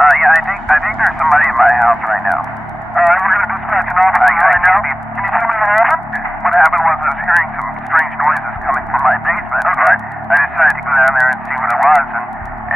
Uh, yeah, I think I think there's somebody in my house right now. All right, we're gonna dispatch an officer I, right I now. Be... Can you tell me what happened? What happened was I was hearing some strange noises coming from my basement. Okay. Right? I decided to go down there and see what it was, and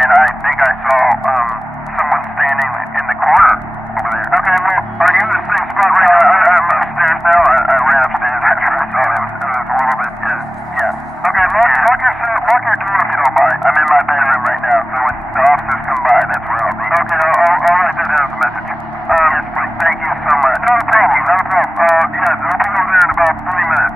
and I think I saw um someone standing in the corner over there. Okay, well.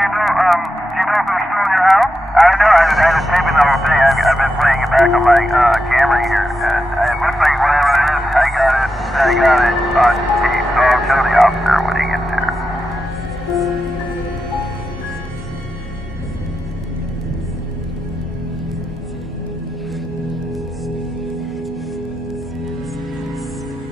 you know, um, do you know if they're still in your house? I know. I was, I was taping the whole thing. I've, I've been playing it back on my uh, camera here, and it looks like whatever it is, I got it. I got it on tape, so I'll show the officer.